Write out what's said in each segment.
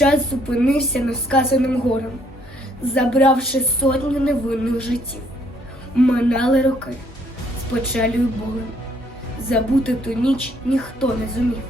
час зупинився несказаним горем, забравши сотні невинних життів. Минали роки з печалю болем. Забути ту ніч ніхто не зумів.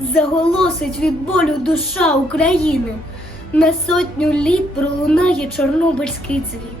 Заголосить від болю душа України. На сотню літ пролунає чорнобильський дзвін.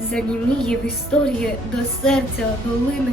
Заніміє в історії до серця долини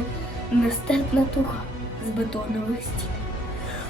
нестерпна туга з бетонових стін.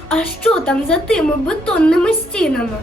А що там за тими бетонними стінами?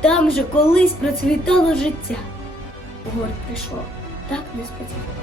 Там же колись процвітало життя. Горе прийшло так несподівано.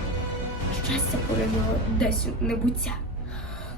Щастя поринуло десь у небуття.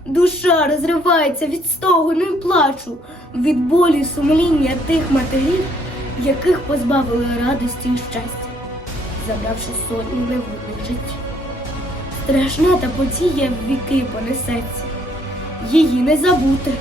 Душа розривається від стогону й плачу, від болі сумління тих матерів, яких позбавили радості і щастя, забравши сотні невинних життів. Страшна та потія в віки понесеться, її не забути,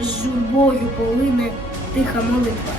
з журбою полине тиха молитва,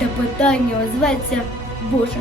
де питання озветься Боже,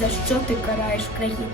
за що ти караєш країну?